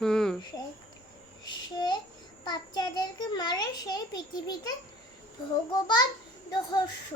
হুম। সে বাচ্চাদেরকে মারে সেই পৃথিবীতে ভগবান রহস্য।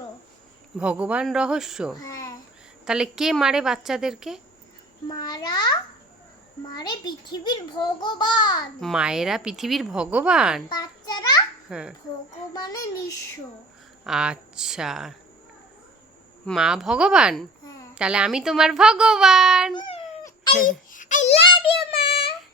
ভগবান রহস্য? হ্যাঁ। তাহলে কে মারে বাচ্চাদেরকে? মারা মারে পৃথিবীর ভগবান। মায়েরা পৃথিবীর ভগবান? বাচ্চারা হ্যাঁ। ভগবানের নিঃস্ব। আচ্ছা। মা ভগবান? হ্যাঁ। তাহলে আমি তোমার ভগবান। I love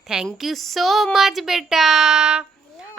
thank you so much বেটা।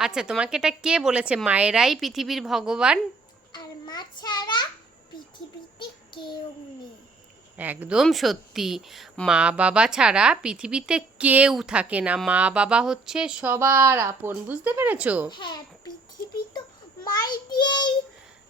আচ্ছা তোমাকে এটা কে বলেছে? মায়েরাই পৃথিবীর ভগবান? আর মা ছাড়া পৃথিবীতে কেউ নেই। একদম সত্যি। মা বাবা ছাড়া পৃথিবীতে কেউ থাকে না। মা বাবা হচ্ছে সবার আপন বুঝতে পেরেছ? হ্যাঁ পৃথিবী তো মাই দিয়েই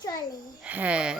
চলে। হ্যাঁ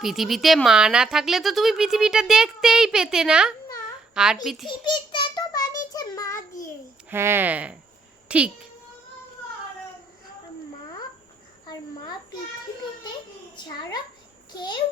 পৃথিবীতে মা না থাকলে তো তুমি পৃথিবীটা দেখতেই পেতে না। না আর পৃথিবী পৃথিবীটা তো বানিয়েছে মা দিয়ে হ্যাঁ ঠিক। মা আর মা পৃথিবীতে ছাড়া কেউ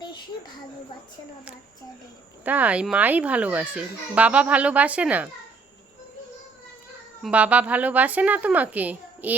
বেশি ভালোবাসে না বাচ্চাদের। তাই মাই ভালোবাসে। বাবা ভালোবাসে না? বাবা ভালোবাসে না তোমাকে?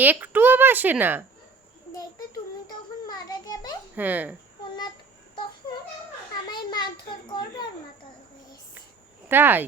একটুও বাসে না? দেখবে তুমি তখন মারা যাবে। হ্যাঁ। তখন আমায় মারধর করবে আর মাথা তাই?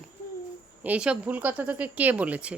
এইসব ভুল কথা তোকে কে বলেছে?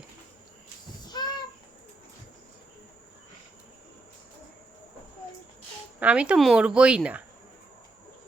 আমি তো মরবই না।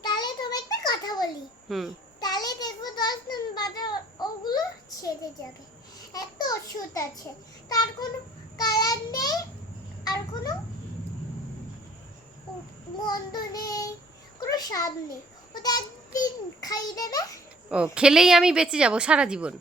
তাহলে তুমি একটা কথা বলি। হুম। তাহলে দেখব দশ দিন বাদে ওগুলো ছেড়ে যাবে। এত ওষুধ আছে। তার কোনো কালার নেই আর কোনো গন্ধ নেই কোনো স্বাদ নেই। ওটা একদিন খাইয়ে দেবে। ও খেলেই আমি বেঁচে যাব সারা জীবন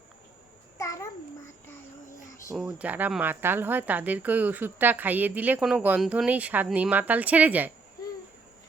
তারা মাতাল হয়ে আসে ও যারা মাতাল হয় তাদেরকে ওই ওষুধটা খাইয়ে দিলে কোনো গন্ধ নেই স্বাদ নেই মাতাল ছেড়ে যায়।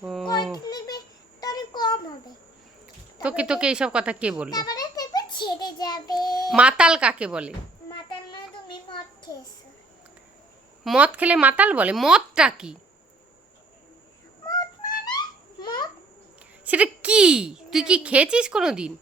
ও। তোকে তোকে এইসব কথা কে বলল? মাতাল কাকে বলে? মানে মদ খেলে মাতাল বলে? মদটা কি? মানে সেটা কি? তুই কি খেয়েছিস কোনো দিন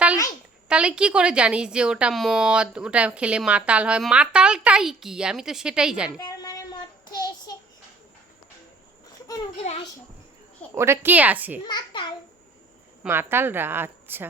তাহলে তাহলে কি করে জানিস যে ওটা মদ ওটা খেলে মাতাল হয়? মাতালটাই কি? আমি তো সেটাই জানি। মানে ওটা কে আসে? মাতালরা? আচ্ছা।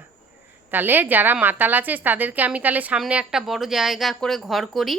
তাহলে যারা মাতাল আছে তাদেরকে আমি তাহলে সামনে একটা বড় জায়গা করে ঘর করি।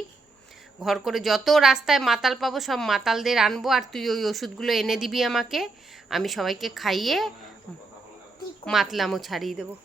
ঘর করে যত রাস্তায় মাতাল পাবো সব মাতালদের আনব আর তুই ওই ওষুধগুলো এনে দিবি আমাকে। আমি সবাইকে খাইয়ে মাতলামও ছাড়িয়ে দেবো।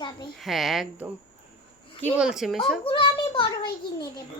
পিঠাবে হ্যাঁ একদম। কি বলছে মেশো? ওগুলো আমি বড় হয়ে কিনে দেবো।